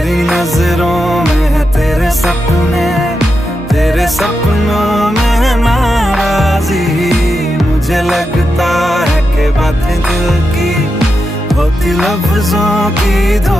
तेरी नज़रों में है तेरे सपने, तेरे सपनों में है नाराजी। मुझे लगता है कि बातें दिल की होती, लफ्जों की धो